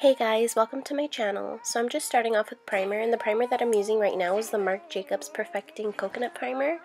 Hey guys, welcome to my channel. So I'm just starting off with primer, and the primer that I'm using right now is the Marc Jacobs Perfecting Coconut Primer,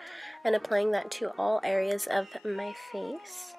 and applying that to all areas of my face.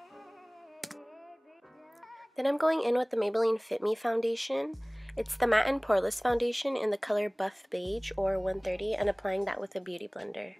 Then I'm going in with the Maybelline Fit Me Foundation. It's the Matte and Poreless Foundation in the color Buff Beige or 130, and applying that with a Beauty Blender.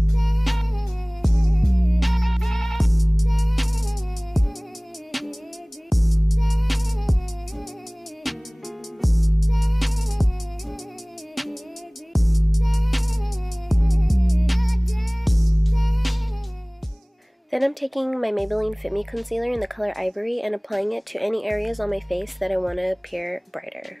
Then I'm taking my Maybelline Fit Me Concealer in the color Ivory and applying it to any areas on my face that I want to appear brighter.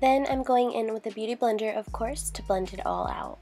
Then I'm going in with a Beauty Blender, of course, to blend it all out.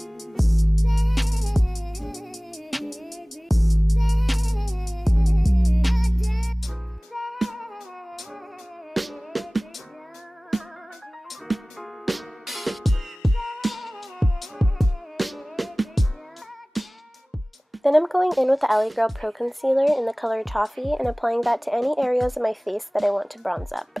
Then I'm going in with the LA Girl Pro Concealer in the color Toffee and applying that to any areas of my face that I want to bronze up.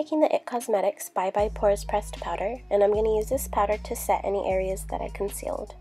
Taking the IT Cosmetics Bye Bye Pores Pressed Powder, and I'm going to use this powder to set any areas that I concealed.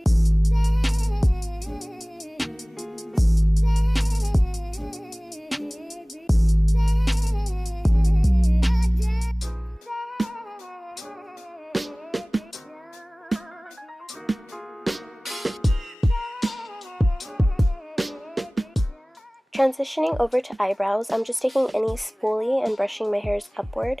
Transitioning over to eyebrows, I'm just taking any spoolie and brushing my hairs upward.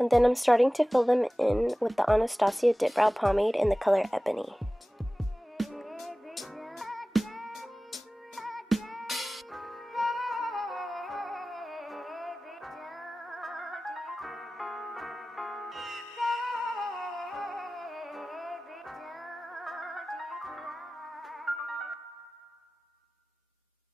And then I'm starting to fill them in with the Anastasia Dip Brow Pomade in the color Ebony.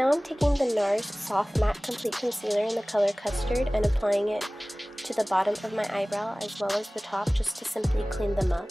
Now I'm taking the NARS Soft Matte Complete Concealer in the color Custard and applying it to the bottom of my eyebrow as well as the top just to simply clean them up.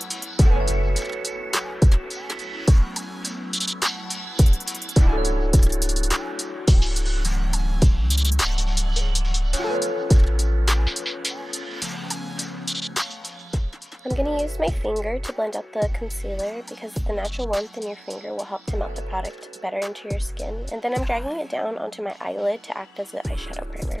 Use my finger to blend out the concealer because the natural warmth in your finger will help to melt the product better into your skin. And then I'm dragging it down onto my eyelid to act as the eyeshadow primer.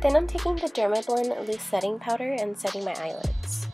Then I'm taking the Dermablend loose setting powder and setting my eyelids.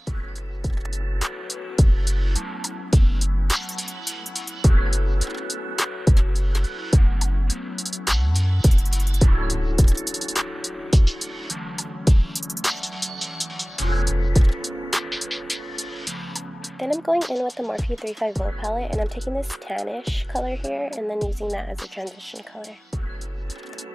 Going in with the Morphe 350 palette and I'm taking this tannish color here and then using that as a transition color.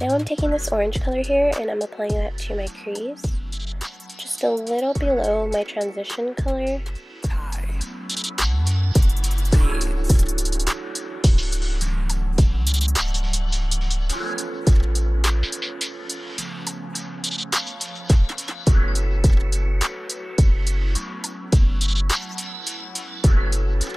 Now I'm taking this orange color here and I'm applying that to my crease, just a little below my transition color.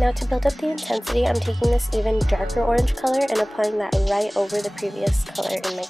Now to build up the intensity, I'm taking this even darker orange color and applying that right over the previous color in my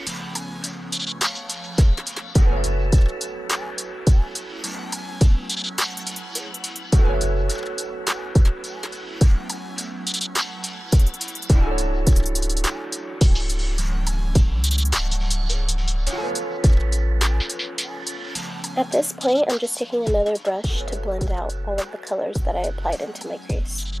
At this point, I'm just taking another brush to blend out all of the colors that I applied into my crease.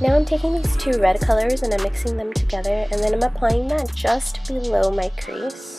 Now I'm taking these two red colors and I'm mixing them together and then I'm applying that just below my crease.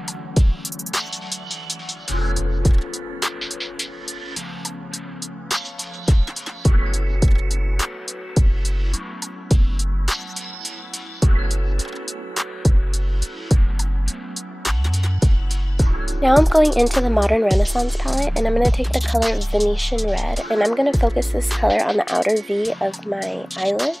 Now I'm going into the Modern Renaissance palette and I'm going to take the color Venetian Red and I'm going to focus this color on the outer V of my eyelid.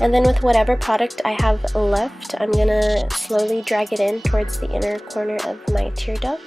And then with whatever product I have left, I'm going to slowly drag it in towards the inner corner of my tear duct,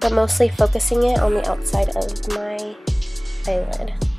but mostly focusing it on the outside of my eyelid.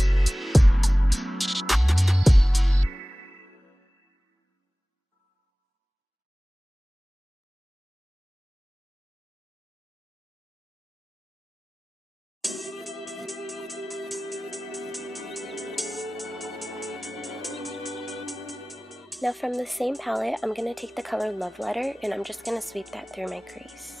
Now from the same palette, I'm going to take the color Love Letter and I'm just going to sweep that through my crease.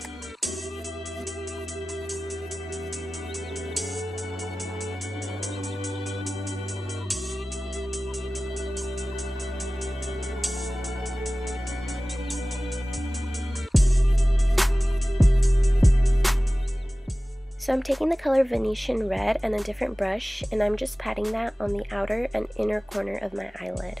I'm taking the color Venetian Red and a different brush and I'm just patting that on the outer and inner corner of my eyelid.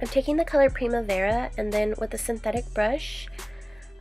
I'm taking the color Primavera and then with a synthetic brush,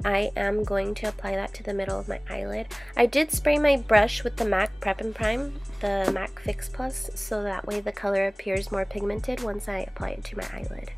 I am going to apply that to the middle of my eyelid. I did spray my brush with the MAC Prep and Prime, the MAC Fix Plus, so that way the color appears more pigmented once I apply it to my eyelid.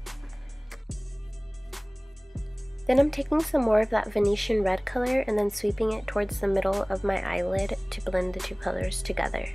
Then I'm taking some more of that Venetian red color and then sweeping it towards the middle of my eyelid to blend the two colors together.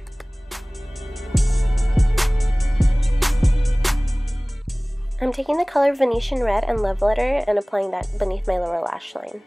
I'm taking the color Venetian Red and Love Letter and applying that beneath my lower lash line.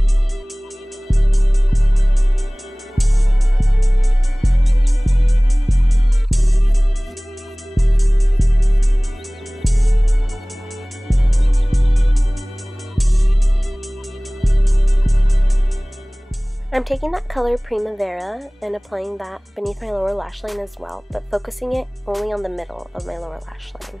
I'm taking that color Primavera and applying that beneath my lower lash line as well, but focusing it only on the middle of my lower lash line.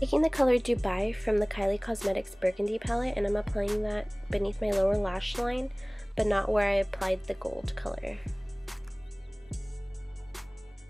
Taking the color Dubai from the Kylie Cosmetics Burgundy palette and I'm applying that beneath my lower lash line, but not where I applied the gold color.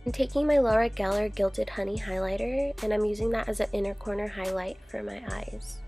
I'm taking my Laura Geller Gilded Honey highlighter and I'm using that as an inner corner highlight for my eyes.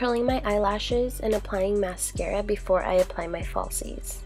Curling my eyelashes and applying mascara before I apply my falsies.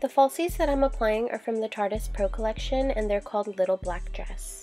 The falsies that I'm applying are from the Tardis Pro collection and they're called Little Black Dress.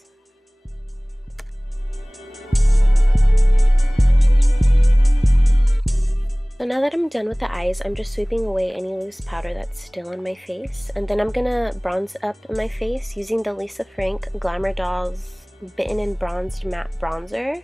Now that I'm done with the eyes, I'm just sweeping away any loose powder that's still on my face. And then I'm gonna bronze up my face using the Lisa Frank Glamour Dolls Bitten and Bronzed Matte Bronzer.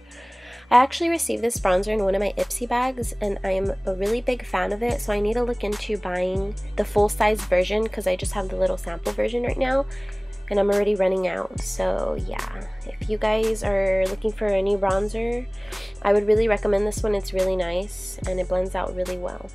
I actually received this bronzer in one of my Ipsy bags and I am a really big fan of it so I need to look into buying the full size version because I just have the little sample version right now and I'm already running out. So yeah, if you guys are looking for a new bronzer, I would really recommend this one. It's really nice and it blends out really well.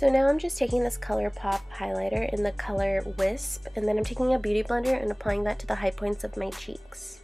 So now I'm just taking this ColourPop highlighter in the color Wisp and then I'm taking a beauty blender and applying that to the high points of my cheeks.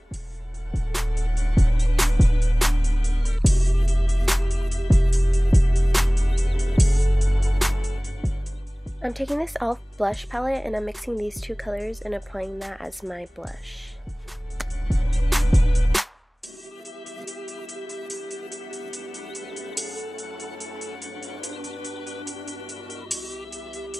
I'm taking this e.l.f. blush palette and I'm mixing these two colors and applying that as my blush.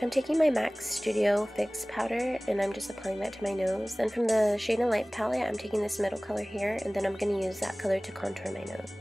I'm taking my MAC Studio Fix powder and I'm just applying that to my nose. Then from the Shade and Light palette, I'm taking this middle color here and then I'm going to use that color to contour my nose.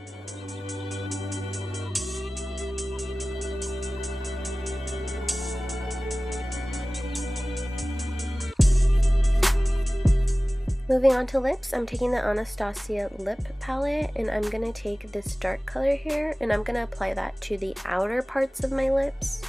Moving on to lips, I'm taking the Anastasia lip palette and I'm going to take this dark color here and I'm going to apply that to the outer parts of my lips.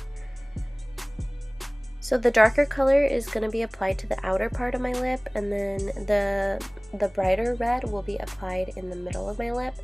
So the darker color is going to be applied to the outer part of my lip and then the, the brighter red will be applied in the middle of my lip.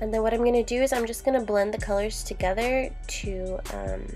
And then what I'm going to do is I'm just going to blend the colors together to, um,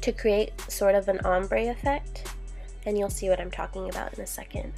to create sort of an ombre effect. And you'll see what I'm talking about in a second.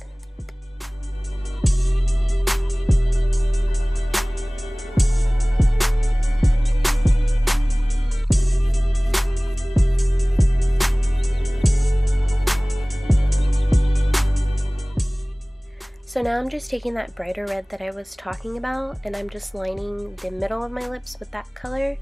So now I'm just taking that brighter red that I was talking about and I'm just lining the middle of my lips with that color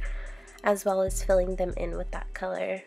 as well as filling them in with that color.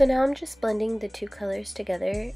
So now I'm just blending the two colors together.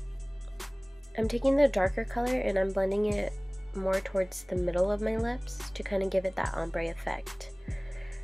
I'm taking the darker color and I'm blending it more towards the middle of my lips to kind of give it that ombre effect.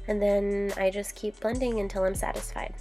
And then I just keep blending until I'm satisfied.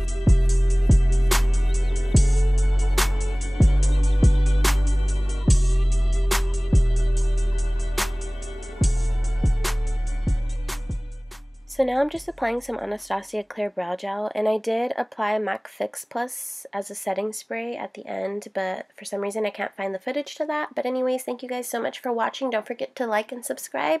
Now I'm just applying some Anastasia Clear Brow Gel, and I did apply MAC Fix Plus as a setting spray at the end, but for some reason I can't find the footage to that. But anyways, thank you guys so much for watching. Don't forget to like and subscribe,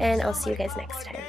and I'll see you guys next time.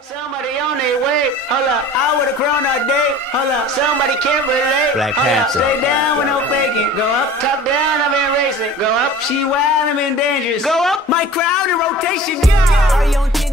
Somebody on their way. Hold up, I would have grown all day. Hold up, somebody can't relate. Black Hold Up, stay down with no faking. Go up, top down, I've been racing. Go up, she wild, I'm in dangerous. Go up, my crowd in rotation. Yeah.